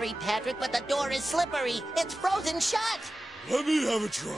sorry, Patrick, but the door is slippery. It's frozen shut. Let me have a try.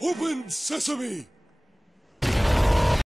Open sesame!